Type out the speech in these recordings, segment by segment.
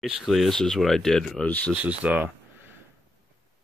Basically, this is what I did. Was this is the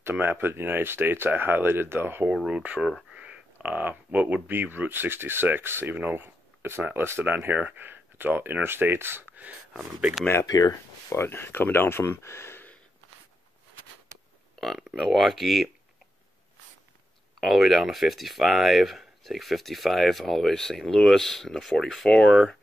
the map of the United States? I highlighted the whole route for uh, what would be Route 66, even though it's not listed on here. It's all interstates on a big map here. But coming down from uh, Milwaukee all the way down to 55. Take 55 all the way to St. Louis and the 44.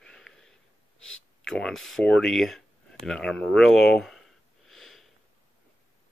Go on 40 in Amarillo,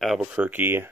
Albuquerque,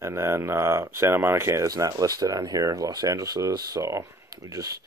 and then uh, Santa Monica is not listed on here. Los Angeles so we just,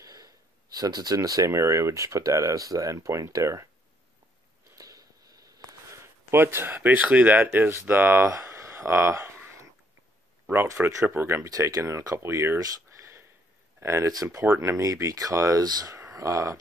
since it's in the same area, we just put that as the endpoint there. But basically, that is the uh, route for the trip we're going to be taking in a couple years. And it's important to me because uh,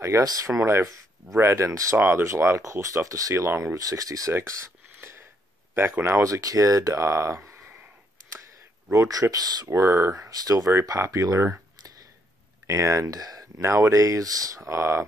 I guess from what I've read and saw, there's a lot of cool stuff to see along Route 66. Back when I was a kid, uh, road trips were still very popular. And nowadays, uh,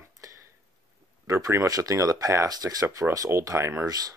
they're pretty much a thing of the past, except for us old timers.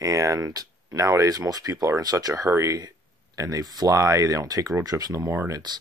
And nowadays, most people are in such a hurry and they fly, they don't take road trips no more. And it's,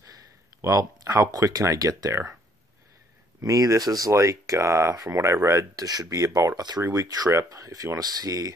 well, how quick can I get there? Me, this is like, uh, from what I read, this should be about a three week trip if you want to see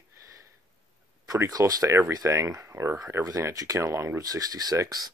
pretty close to everything or everything that you can along Route 66.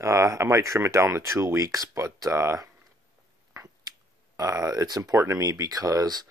Uh, I might trim it down to two weeks, but uh, uh, it's important to me because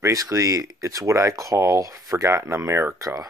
basically it's what I call forgotten America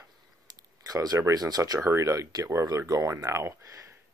because everybody's in such a hurry to get wherever they're going now.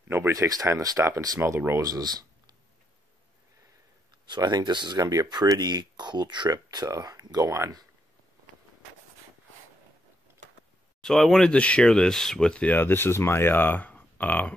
Nobody takes time to stop and smell the roses. So I think this is going to be a pretty cool trip to go on. So I wanted to share this with you. This is my uh, uh,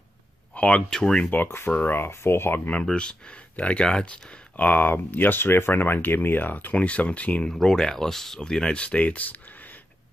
hog touring book for uh, full hog members that I got. Um, yesterday, a friend of mine gave me a 2017 Road Atlas of the United States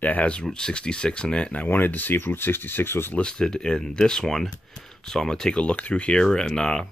that has Route 66 in it, and I wanted to see if Route 66 was listed in this one. So I'm going to take a look through here and uh,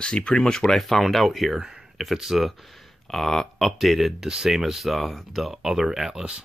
see pretty much what I found out here. If it's uh, uh, updated the same as the, the other atlas.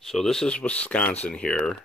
So this is Wisconsin here.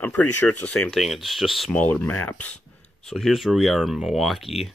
I'm pretty sure it's the same thing. It's just smaller maps. So here's where we are in Milwaukee.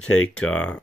Take uh,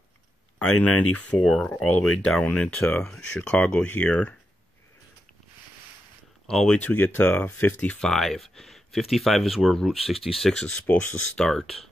I-94 all the way down into Chicago here. All the way to get to 55. 55 is where Route 66 is supposed to start.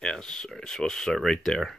Yes, it's supposed to start right there.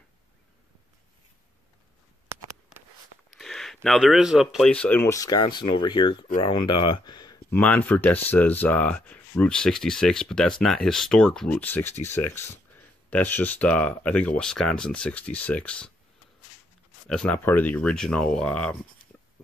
Now there is a place in Wisconsin over here around uh, Montfort that says uh, Route 66, but that's not historic Route 66. That's just uh, I think a Wisconsin 66. That's not part of the original um,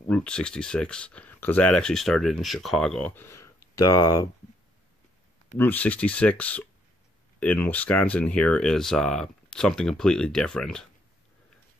Route 66 because that actually started in Chicago. The Route 66 in Wisconsin here is uh, something completely different,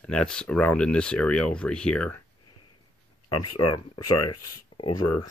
and that's around in this area over here. I'm uh, sorry, it's over.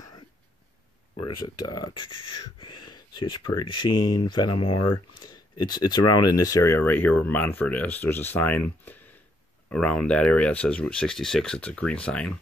Where is it? Uh, see, it's Prairie du Chien, Fennimore. It's it's around in this area right here where Montfort is. There's a sign around that area that says Route 66. It's a green sign,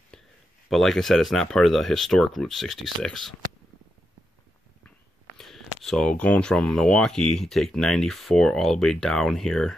but like I said, it's not part of the historic Route 66. So going from Milwaukee, you take 94 all the way down here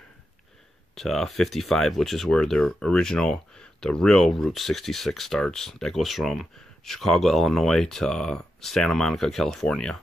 to 55, which is where the original the real Route 66 starts. That goes from Chicago, Illinois to Santa Monica, California,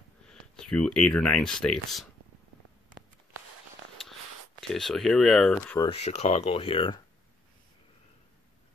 through eight or nine states. Okay, so here we are for Chicago here.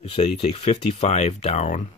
You say you take 55 down,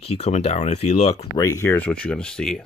keep coming down. If you look right here is what you're going to see.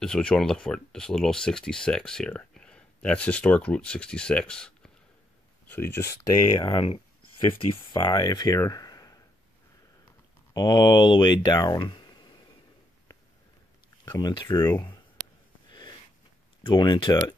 This is what you want to look for. This little 66 here. That's historic Route 66. So you just stay on 55 here. All the way down. Coming through. Going into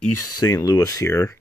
East St. Louis here.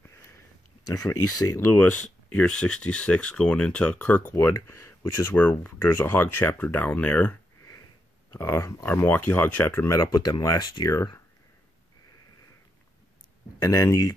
And from East St. Louis, here's 66 going into Kirkwood, which is where there's a hog chapter down there. Uh, our Milwaukee Hog chapter met up with them last year. And then you,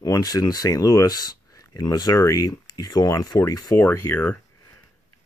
once in St. Louis, in Missouri, you go on 44 here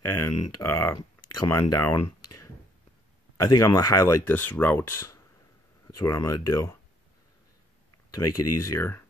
and uh, come on down. I think I'm going to highlight this route. That's what I'm going to do to make it easier.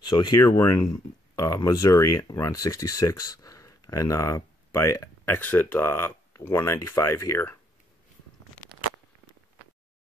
So here we're in uh, Missouri. On 66. And uh, by exit uh, 195 here.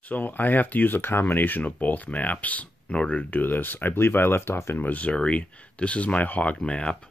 So I have to use a combination of both maps in order to do this. I believe I left off in Missouri. This is my hog map.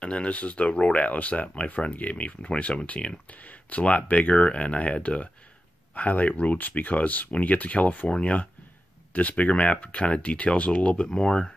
And then this is the road atlas that my friend gave me from 2017. It's a lot bigger and I had to highlight routes because when you get to California, this bigger map kind of details it a little bit more.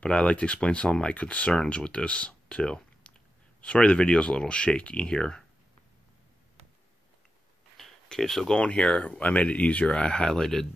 But I like to explain some of my concerns with this too. Sorry the video is a little shaky here. Okay, so going here, I made it easier. I highlighted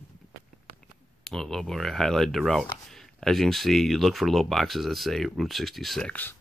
a little blurry. I highlighted the route. As you can see, you look for little boxes that say Route 66.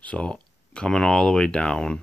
So coming all the way down,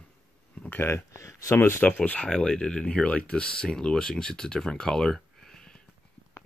okay. Some of the stuff was highlighted in here, like this St. Louis. You can see it's a different color.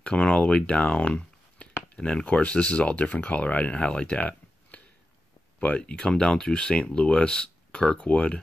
Coming all the way down, and then of course this is all different color. I didn't highlight that. But you come down through St. Louis, Kirkwood,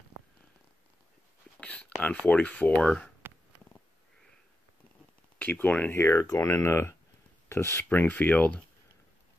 on 44 keep going in here, going into to Springfield,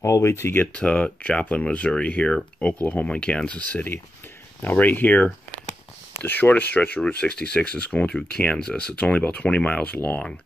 all the way to get to Joplin, Missouri here, Oklahoma, and Kansas City. Now right here, the shortest stretch of Route 66 is going through Kansas. It's only about 20 miles long.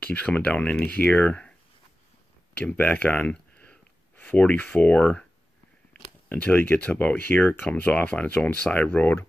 Keeps coming down in here, getting back on 44 until you get to about here. It comes off on its own side road.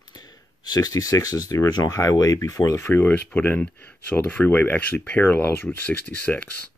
66 is the original highway before the freeway was put in, so the freeway actually parallels Route 66.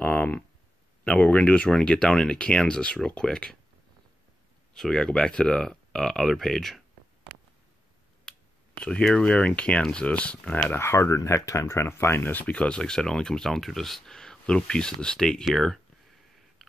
Um, now what we're going to do is we're going to get down into Kansas real quick. So we got to go back to the uh, other page. So here we are in Kansas, and I had a harder than heck time trying to find this because, like I said, it only comes down through this little piece of the state here.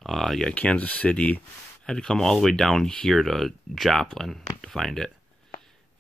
Uh, yeah, Kansas City. I had to come all the way down here to Joplin to find it.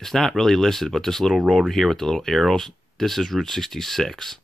It's not really listed, but this little road here with the little arrows, this is Route 66.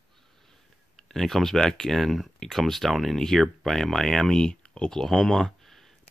And it comes back in, it comes down in here by Miami, Oklahoma,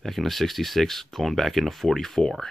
back into 66, going back into 44.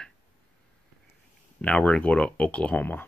Now we're going to go to Oklahoma.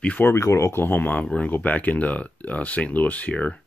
Before we go to Oklahoma, we're going to go back into uh, St. Louis here.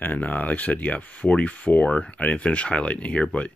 And uh, like I said, you got 44. I didn't finish highlighting it here, but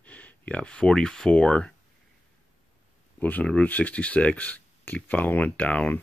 you got 44 goes into Route 66, keep following down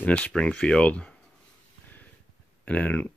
into Springfield, and then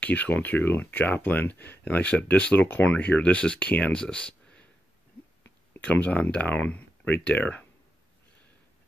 keeps going through Joplin. And like I said, this little corner here, this is Kansas. Comes on down right there.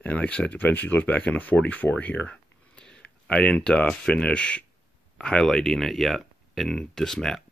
And like I said, eventually goes back into 44 here. I didn't uh, finish highlighting it yet in this map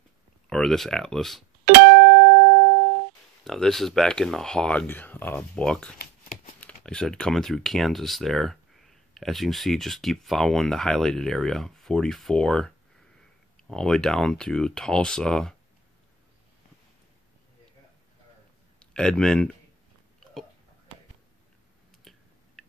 or this atlas. Now this is back in the hog uh, book. Like I said, coming through Kansas there. As you can see, just keep following the highlighted area. 44, all the way down through Tulsa, Edmond,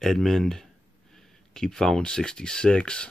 Edmond, keep following 66.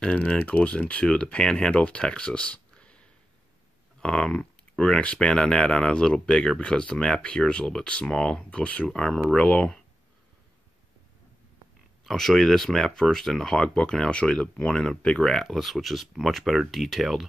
And then it goes into the panhandle of Texas. Um, we're going to expand on that on a little bigger because the map here is a little bit small. It goes through Amarillo. I'll show you this map first in the hog book, and I'll show you the one in the bigger atlas, which is much better detailed.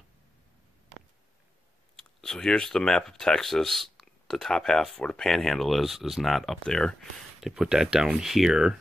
So here's the map of Texas. The top half where the panhandle is is not up there. They put that down here.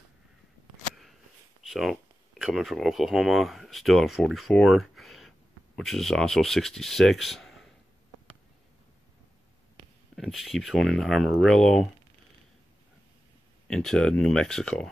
So coming from Oklahoma, still at 44, which is also 66. And just keeps going into Amarillo, into New Mexico.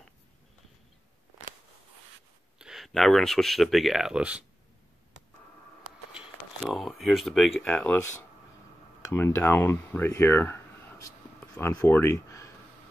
Now we're going to switch to the big atlas. So here's the big atlas coming down right here on 40.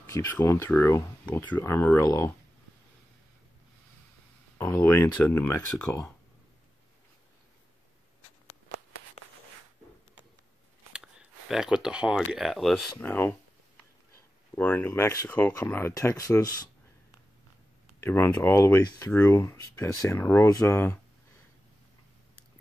Keeps going through, going through Amarillo, all the way into New Mexico. back with the Hog Atlas now. We're in New Mexico, coming out of Texas. It runs all the way through past Santa Rosa,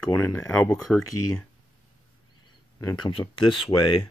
going into Albuquerque, then comes up this way,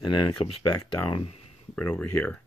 and then it comes back down right over here.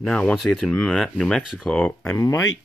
Now, once I get to New Mexico, I might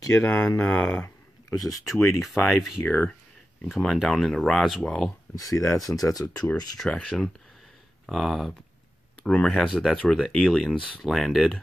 get on, uh, was this 285 here, and come on down into Roswell and see that since that's a tourist attraction. Uh, rumor has it that's where the aliens landed.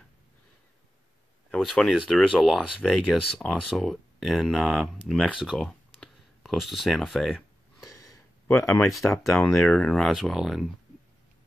And what's funny is there is a Las Vegas also in uh, New Mexico, close to Santa Fe. But I might stop down there in Roswell and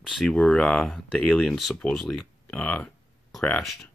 see where uh, the aliens supposedly uh, crashed.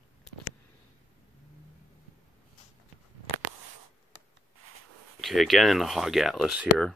Okay, again in the Hog Atlas here.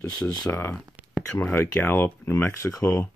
This is uh, coming out of Gallup, New Mexico.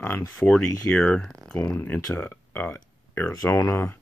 On 40 here, going into uh, Arizona,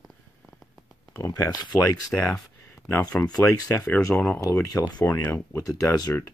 going past Flagstaff. Now from Flagstaff, Arizona, all the way to California with the desert.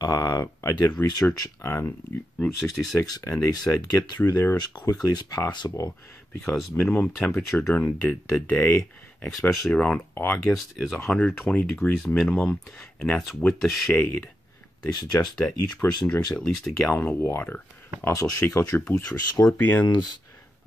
Uh, I did research on Route 66, and they said get through there as quickly as possible because minimum temperature during the, day especially around August, is 120 degrees minimum, and that's with the shade. They suggest that each person drinks at least a gallon of water. Also, shake out your boots for scorpions,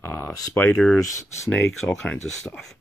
uh, spiders, snakes, all kinds of stuff.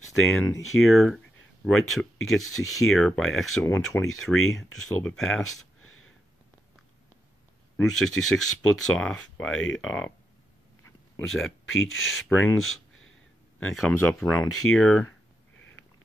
Stand here, right to it gets to here by exit 123, just a little bit past. Route 66 splits off by uh, was that Peach Springs? and it comes up around here,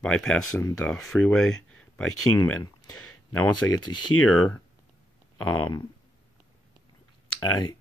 bypassing the freeway by Kingman. Now, once I get to here, um, I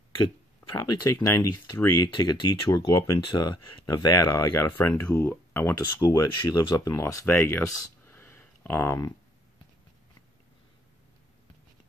probably take 93, take a detour, go up into Nevada. I got a friend who I went to school with. She lives up in Las Vegas. Um,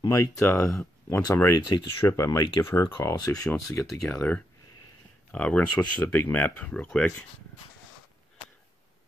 might, uh, once I'm ready to take the trip, I might give her a call, see if she wants to get together. Uh, we're going to switch to the big map real quick.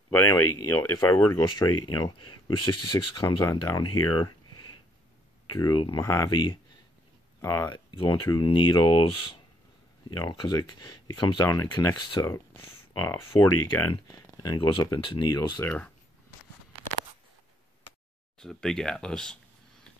But anyway, you know, if I were to go straight, you know, Route 66 comes on down here through Mojave, uh, going through Needles, you know, because it it comes down and connects to uh, 40 again, and goes up into Needles there. It's a big atlas.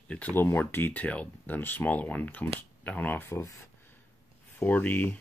It's a little more detailed than the smaller one. Comes down off of 40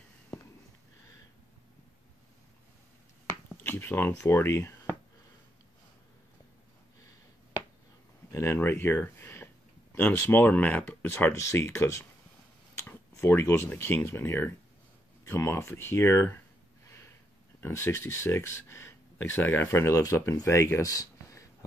keeps along 40 and then right here on a smaller map it's hard to see because 40 goes into Kingsman here come off of here and 66 like I said I got a friend who lives up in Vegas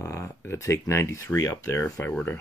uh, it'd take 93 up there if I were to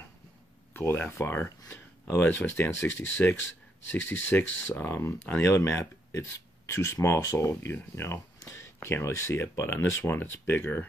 go that far otherwise if I stay on 66 66 um, on the other map it's too small so you, you know can't really see it, but on this one it's bigger.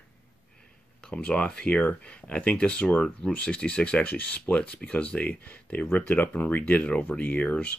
Comes off here. And I think this is where Route 66 actually splits because they, they ripped it up and redid it over the years.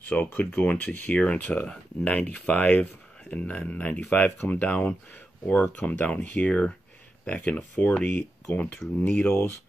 So it could go into here into 95 and then 95 come down or come down here back into 40 going through needles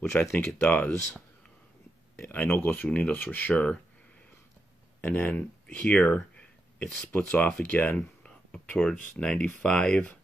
which I think it does. I know goes through needles for sure. And then here it splits off again up towards 95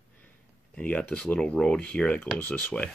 and you got this little road here that goes this way.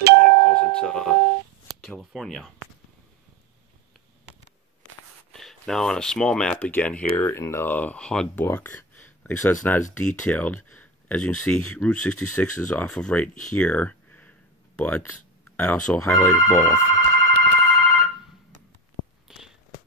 And that goes into uh, California now on a small map again here in the hog book like I said it's not as detailed as you can see Route 66 is off of right here but I also highlighted both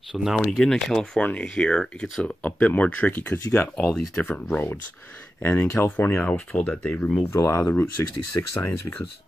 so now when you get into California here, it gets a, a bit more tricky because you got all these different roads. And in California, I was told that they removed a lot of the Route 66 signs because...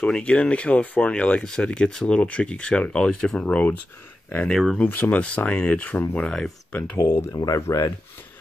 So when you get into California, like I said, it gets a little tricky because got all these different roads. And they remove some of the signage from what I've been told and what I've read.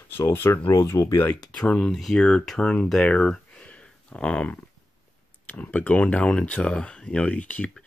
So certain roads will be like, turn here, turn there. Um, but going down into, you know, you keep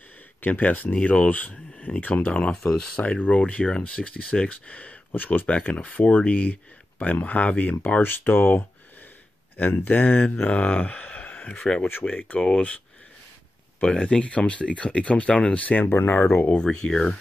getting past Needles, and you come down off of the side road here on 66, which goes back into 40 by Mojave and Barstow. And then uh, I forgot which way it goes, but I think it comes to, it comes down into San Bernardo over here,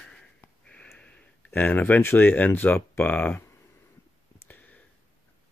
and eventually it ends up uh,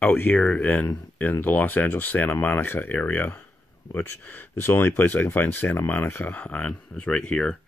out here in in the Los Angeles Santa Monica area, which is the only place I can find Santa Monica on is right here.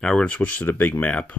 Now we're going to switch to the big map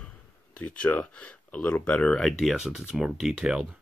to get you a little better idea since it's more detailed.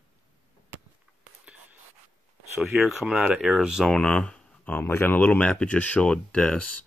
So here coming out of Arizona, um, like on the little map it just showed this,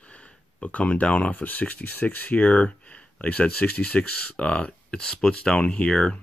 but coming down off of 66 here, like I said, 66, uh, it splits down here.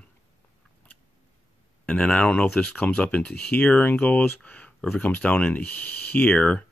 And then I don't know if this comes up into here and goes, or if it comes down into here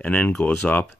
and then goes up,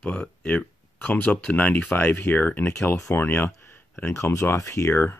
but it comes up to 95 here into California, and then comes off here,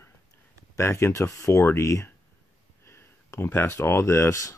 back into 40, going past all this,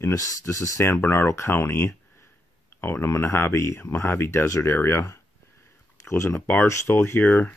in this this is San Bernardino County, out in the Mojave Mojave Desert area. Goes in into Barstow here,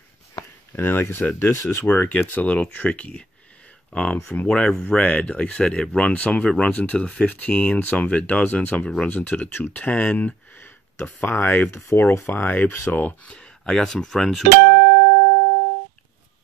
and then like I said, this is where it gets a little tricky. Um, from what I've read, like I said, it runs some of it runs into the 15, some of it doesn't, some of it runs into the 210, the 5, the 405. So I got some friends who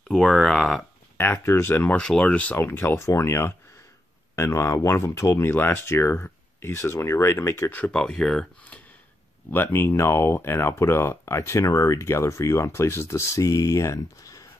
who are uh, actors and martial artists out in California and uh, one of them told me last year. He says, when you're ready to make your trip out here, let me know, and I'll put a itinerary together for you on places to see, and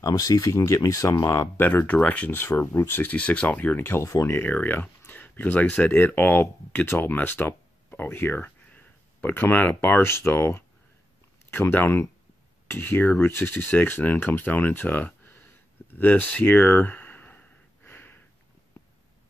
I'm gonna see if he can get me some uh, better directions for Route 66 out here in the California area, because like I said, it all gets all messed up out here. But coming out of Barstow, come down to here, Route 66, and then comes down into this here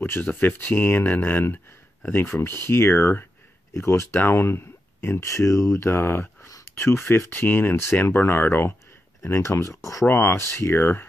which is the 15, and then I think from here it goes down into the 215 in San Bernardo, and then comes across here.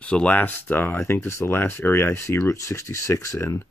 So last, uh, I think this is the last area I see Route 66 in.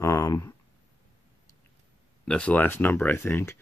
Um, that's the last number, I think.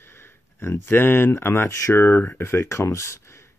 And then I'm not sure if it comes,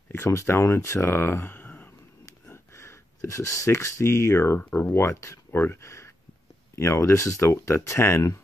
it comes down into. Uh, this is 60 or or what or you know this is the the 10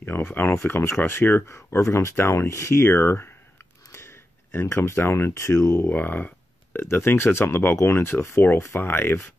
you know I don't know if it comes across here or if it comes down here and comes down into uh, the thing said something about going into the 405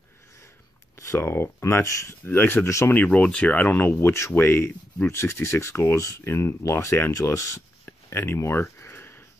so I'm not like I said there's so many roads here. I don't know which way Route 66 goes in Los Angeles anymore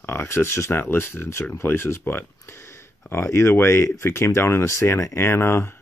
because uh, it's just not listed in certain places but uh, either way if it came down into Santa Ana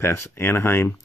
past Anaheim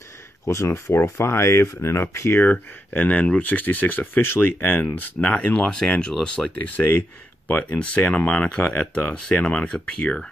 goes into 405 and then up here and then Route 66 officially ends not in Los Angeles like they say but in Santa Monica at the Santa Monica Pier.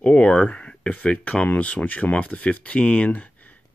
Or if it comes once you come off the 15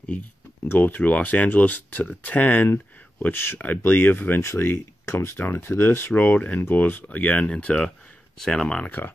you go through Los Angeles to the 10 which I believe eventually comes down into this road and goes again into Santa Monica.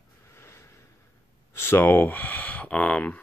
So um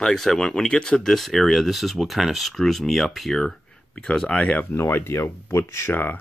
like I said, when, when you get to this area, this is what kind of screws me up here because I have no idea which uh,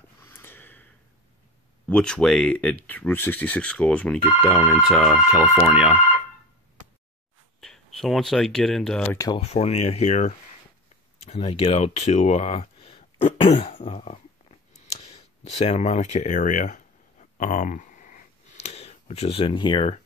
which way it Route 66 goes when you get down into California. So once I get into California here, and I get out to uh, uh, Santa Monica area, um, which is in here,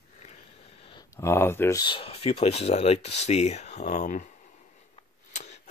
uh, there's a few places I like to see. Um,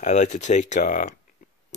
I like to take, uh,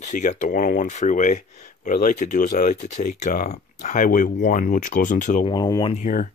so you got the 101 freeway. What I like to do is I like to take uh, Highway 1, which goes into the 101 here.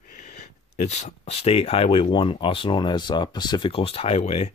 It's State Highway 1, also known as uh, Pacific Coast Highway.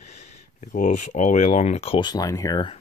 It goes all the way along the coastline here.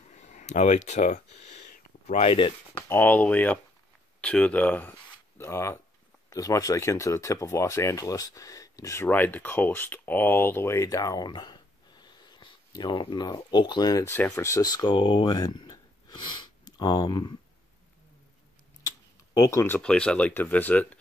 I like to ride it all the way up to the, uh, as much as I can to the tip of Los Angeles and just ride the coast all the way down. You know, in, uh, Oakland and San Francisco, and um, Oakland's a place I'd like to visit.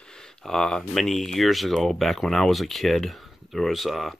Uh, many years ago, back when I was a kid, there was uh,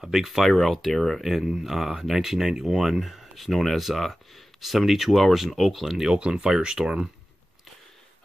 a big fire out there in 1991. Uh, it's known as uh, 72 Hours in Oakland, the Oakland Firestorm.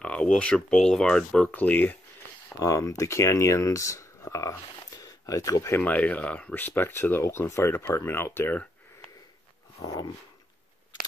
Uh, Wilshire Boulevard, Berkeley, um, the canyons, uh, I had to go pay my uh, respect to the Oakland Fire Department out there. Um,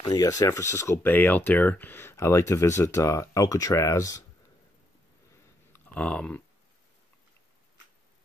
And you got San Francisco Bay out there. I like to visit uh, Alcatraz. Um,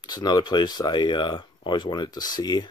it's another place I uh, always wanted to see.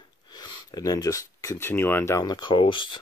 And then just continue on down the coast.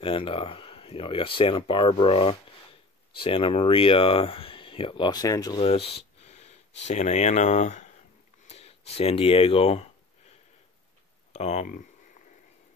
And, uh, you know, you got Santa Barbara, Santa Maria, you got Los Angeles, Santa Ana, San Diego. Um,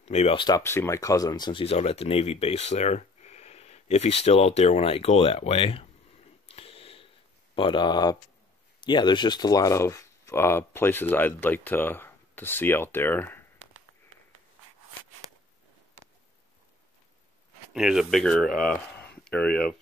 maybe I'll stop to see my cousin since he's out at the Navy base there. If he's still out there when I go that way. But uh, yeah, there's just a lot of uh, places I'd like to to see out there. Here's a bigger uh, area of,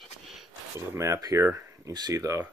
of the map here. You see the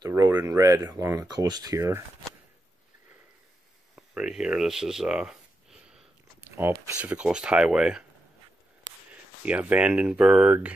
the road in red along the coast here. Right here, this is uh, all Pacific Coast Highway. You have Vandenberg.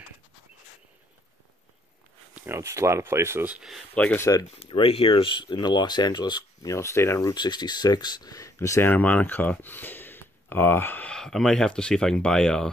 You know, it's a lot of places. But like I said, right here is in the Los Angeles, you know, stayed on Route 66 in Santa Monica. Uh, I might have to see if I can buy a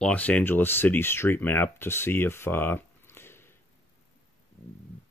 Los Angeles city street map to see if uh,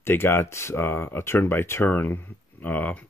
they got uh, a turn by turn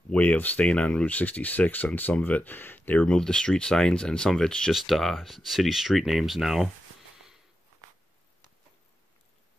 way of staying on Route 66. On some of it, they removed the street signs, and some of it's just uh, city street names now.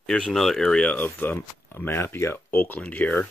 Here's another area of um, a map. You got Oakland here,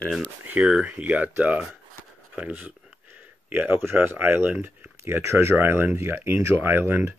and here you got uh, you got Alcatraz Island, you got Treasure Island, you got Angel Island.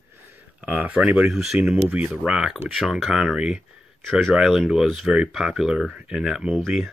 Uh, for anybody who's seen the movie The Rock with Sean Connery, Treasure Island was very popular in that movie.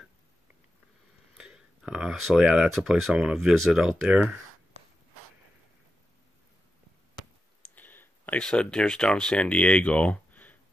Uh, so yeah, that's a place I want to visit out there. Like I said, here's down San Diego.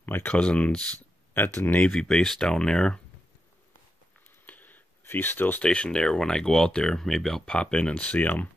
My cousin's at the Navy base down there. If he's still stationed there when I go out there, maybe I'll pop in and see him.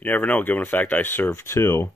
You never know, given the fact I serve too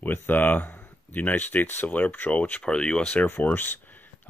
with uh, the United States Civil Air Patrol, which is part of the U.S. Air Force.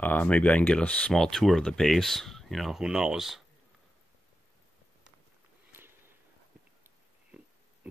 Uh, maybe I can get a small tour of the base. You know, who knows?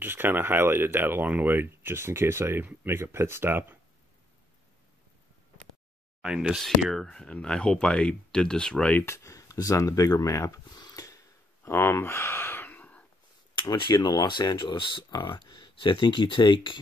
Just kind of highlighted that along the way, just in case I make a pit stop. Find this here, and I hope I did this right. This is on the bigger map. Um, once you get into Los Angeles, uh, so I think you take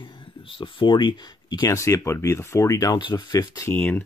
the 40. You can't see it, but it'd be the 40 down to the 15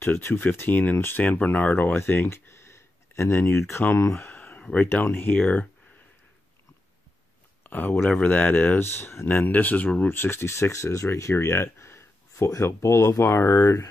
to the 215 in San Bernardo, I think. And then you'd come right down here, uh, whatever that is. And then this is where Route 66 is, right here yet. Foothill Boulevard.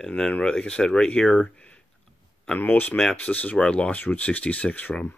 And then, like I said, right here, on most maps, this is where I lost Route 66 from,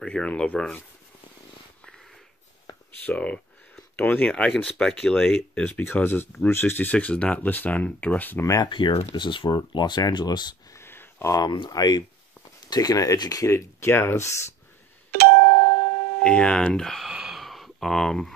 right here in La Verne. So the only thing I can speculate is because Route 66 is not listed on the rest of the map here. This is for Los Angeles. Um, I taken an educated guess, and um,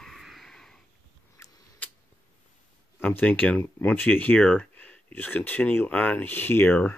I'm thinking once you get here, you just continue on here.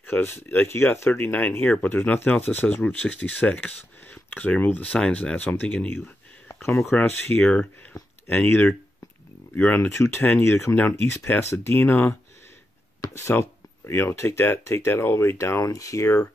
Because, like, you got 39 here, but there's nothing else that says Route 66 because I removed the signs and that. So I'm thinking you come across here and either you're on the 210, you either come down East Pasadena, south, you know, take that take that all the way down here,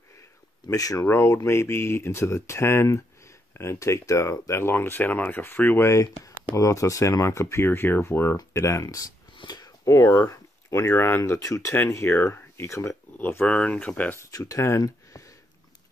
Mission Road maybe into the 10, and take the that along the Santa Monica Freeway, all out to Santa Monica Pier here where it ends. Or when you're on the 210 here, you come at La Verne, come past the 210,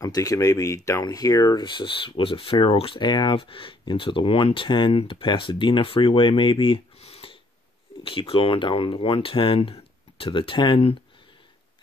I'm thinking maybe down here, this is, was it Fair Oaks Ave, into the 110, the Pasadena Freeway maybe. Keep going down the 110 to the 10,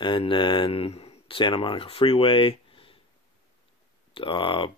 and then Santa Monica Freeway uh,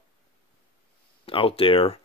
out there.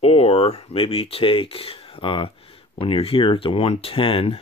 Or maybe take, uh, when you're here, the 110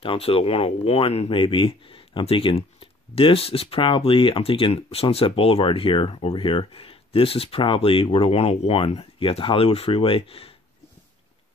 down to the 101 maybe. I'm thinking this is probably, I'm thinking Sunset Boulevard here, over here. This is probably where the 101, you got the Hollywood Freeway.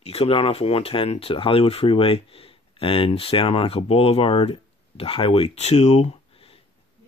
You come down off of 110 to the Hollywood Freeway and Santa Monica Boulevard, the Highway 2,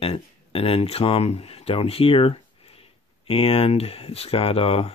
and and then come down here, and it's got a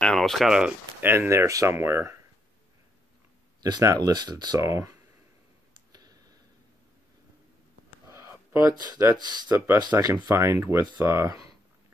I don't know, it's gotta end there somewhere. It's not listed, so. But that's the best I can find with uh,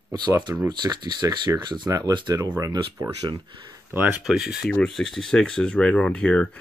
what's left of Route 66 here, because it's not listed over on this portion. The last place you see Route 66 is right around here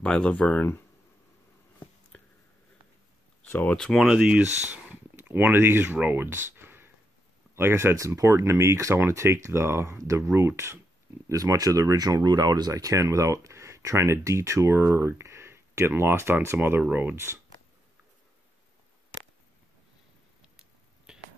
by La Verne. So it's one of these one of these roads. Like I said, it's important to me because I want to take the the route as much of the original route out as I can without trying to detour or getting lost on some other roads.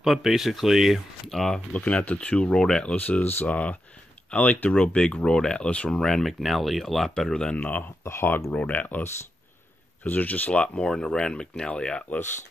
But basically, uh, looking at the two road atlases, uh, I like the real big road atlas from Rand McNally a lot better than uh, the Hog Road Atlas because there's just a lot more in the Rand McNally Atlas.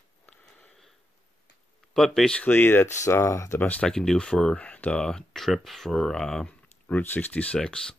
But basically, that's uh, the best I can do for the trip for uh, Route 66.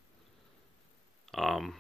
Um,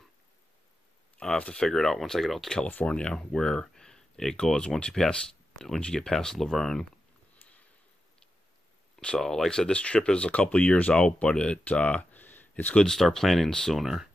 I'll have to figure it out once I get out to California where it goes once you pass once you get past La Verne. So, like I said, this trip is a couple years out, but it uh, it's good to start planning sooner.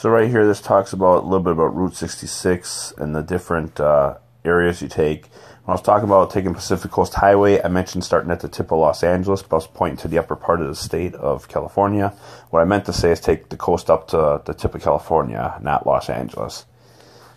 So right here, this talks about a little bit about Route 66 and the different uh, areas you take. When I was talking about taking Pacific Coast Highway, I mentioned starting at the tip of Los Angeles, but I was pointing to the upper part of the state of California. What I meant to say is take the coast up to the tip of California, not Los Angeles.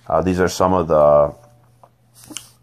Uh, these are some of the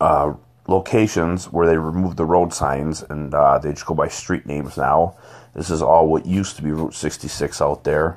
uh, locations where they removed the road signs and uh, they just go by street names now. This is all what used to be Route 66 out there.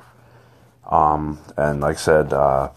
Um, and like I said, uh,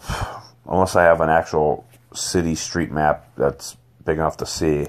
unless I have an actual city street map that's big enough to see,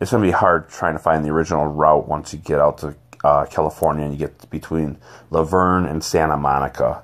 it's going to be hard trying to find the original route once you get out to uh, California and you get between La Verne and Santa Monica,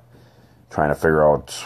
trying to figure out,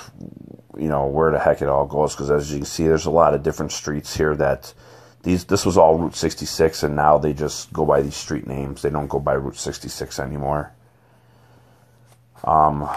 you know, where the heck it all goes. Because as you can see, there's a lot of different streets here that these this was all Route 66, and now they just go by these street names. They don't go by Route 66 anymore. Um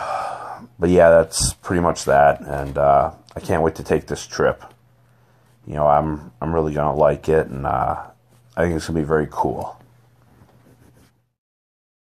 but yeah, that's pretty much that, and uh, I can't wait to take this trip. You know, I'm I'm really gonna like it, and uh, I think it's gonna be very cool.